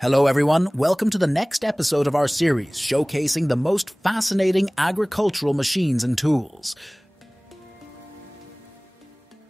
Hello, everyone. Welcome to the next episode of our series showcasing the most fascinating agricultural machines and tools.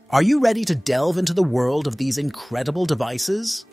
Are you ready to delve into the world of these incredible devices?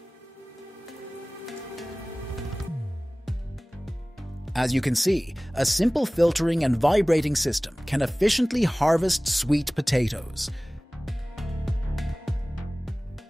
As you can see, a simple filtering and vibrating system can efficiently harvest sweet potatoes.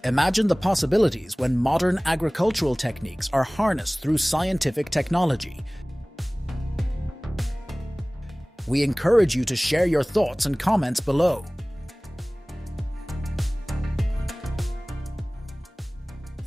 Imagine the possibilities when modern agricultural techniques are harnessed through scientific technology. We encourage you to share your thoughts and comments below.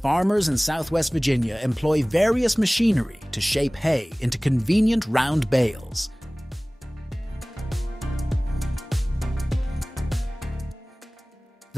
Farmers in southwest Virginia employ various machinery to shape hay into convenient round bales.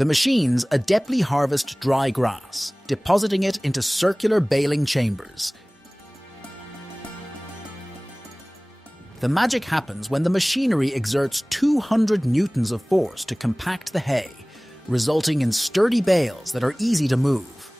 The machines adeptly harvest dry grass, depositing it into circular baling chambers. The magic happens when the machinery exerts 200 newtons of force to compact the hay, resulting in sturdy bales that are easy to move.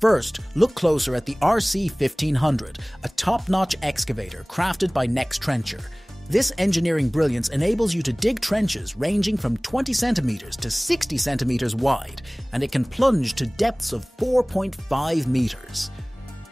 First, look closer at the RC 1500, a top notch excavator crafted by Next Trencher this engineering brilliance enables you to dig trenches ranging from 20 centimeters to 60 centimeters wide, and it can plunge to depths of 4.5 meters.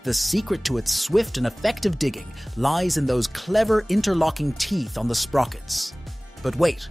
The secret to its swift and effective digging lies in those clever interlocking teeth on the sprockets. But wait,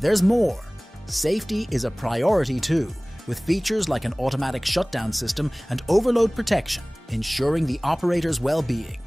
there's more. Safety is a priority too, with features like an automatic shutdown system and overload protection, ensuring the operator's well being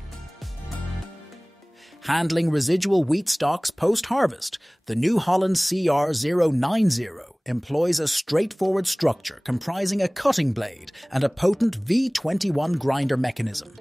handling residual wheat stalks post harvest, the New Holland CR090 employs a straightforward structure comprising a cutting blade and a potent V21 grinder mechanism.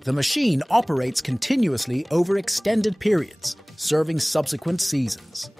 The machine operates continuously over extended periods, serving subsequent seasons.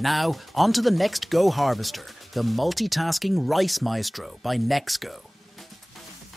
Now, on to the next Go Harvester, the multitasking Rice Maestro by Nexco.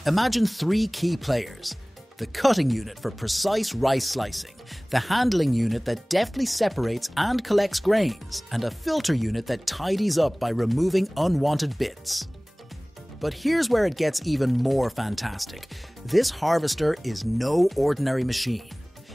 Imagine three key players the cutting unit for precise rice slicing, the handling unit that deftly separates and collects grains, and a filter unit that tidies up by removing unwanted bits. But here's where it gets even more fantastic. This harvester is no ordinary machine.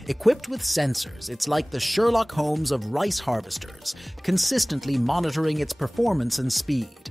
Equipped with sensors, it's like the Sherlock Holmes of rice harvesters, consistently monitoring its performance and speed.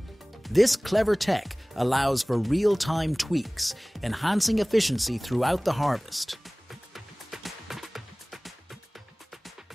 This clever tech allows for real time tweaks, enhancing efficiency throughout the harvest.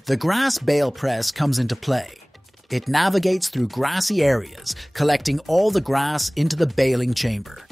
The grass bale press comes into play. It navigates through grassy areas, collecting all the grass into the baling chamber.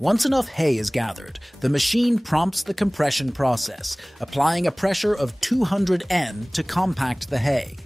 Once enough hay is gathered, the machine prompts the compression process, applying a pressure of 200 N to compact the hay.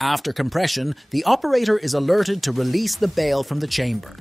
After compression, the operator is alerted to release the bale from the chamber.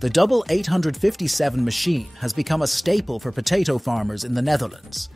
The double 857 machine has become a staple for potato farmers in the Netherlands.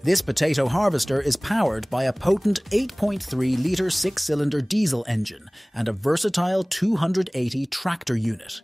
This potato harvester is powered by a potent 8.3 litre six cylinder diesel engine and a versatile 280 tractor unit.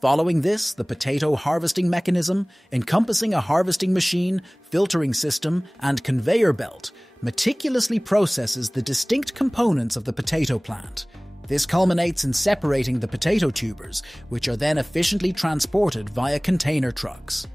Following this, the potato harvesting mechanism, encompassing a harvesting machine, filtering system, and conveyor belt, meticulously processes the distinct components of the potato plant this culminates in separating the potato tubers, which are then efficiently transported via container trucks.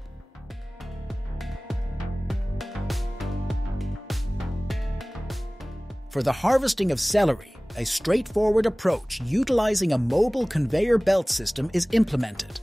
For the harvesting of celery, a straightforward approach utilizing a mobile conveyor belt system is implemented.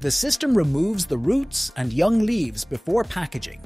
The system removes the roots and young leaves before packaging,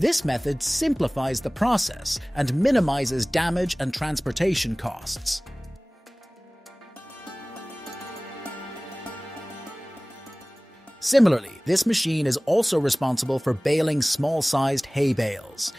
This method simplifies the process and minimizes damage and transportation costs. Similarly, this machine is also responsible for baling small sized hay bales.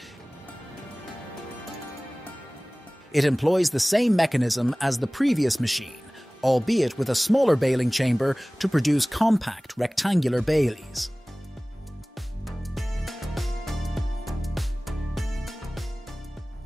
It employs the same mechanism as the previous machine, albeit with a smaller baling chamber to produce compact rectangular baileys.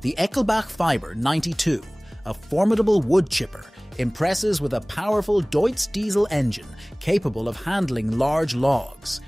The Eschlböck Biber 92, a formidable wood chipper, impresses with a powerful Deutz diesel engine capable of handling large logs.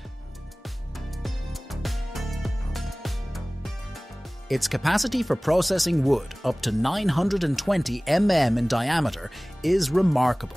Its capacity for processing wood, up to 920 mm in diameter, is remarkable.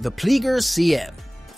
The Plieger CM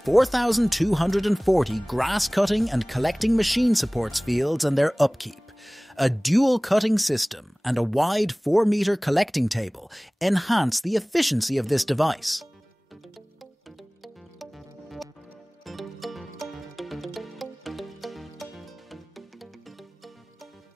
4,240 grass cutting and collecting machine supports fields and their upkeep. A dual cutting system and a wide 4 metre collecting table enhance the efficiency of this device.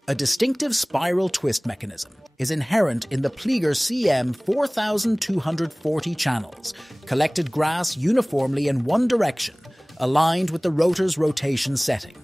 A distinctive spiral twist mechanism is inherent in the Plieger CM 4240 channels, collected grass uniformly in one direction, aligned with the rotor's rotation setting.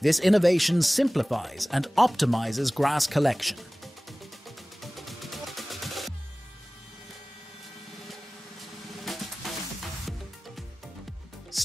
This innovation simplifies and optimizes grass collection.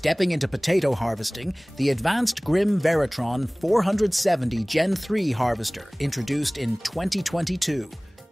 Stepping into potato harvesting, the advanced Grimme Varitron 470 Gen 3 harvester, introduced in 2022,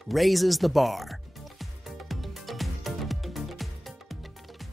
raises the bar.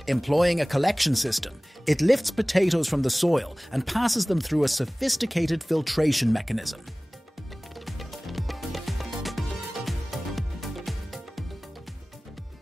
Employing a collection system, it lifts potatoes from the soil and passes them through a sophisticated filtration mechanism.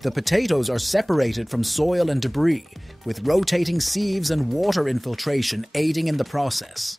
The potatoes are separated from soil and debris with rotating sieves and water infiltration aiding in the process.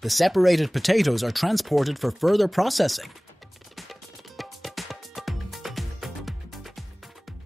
The separated potatoes are transported for further processing.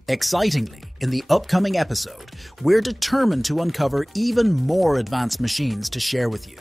Excitingly, in the upcoming episode, we're determined to uncover even more advanced machines to share with you.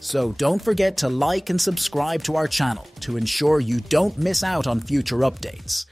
So don't forget to like and subscribe to our channel to ensure you don't miss out on future updates.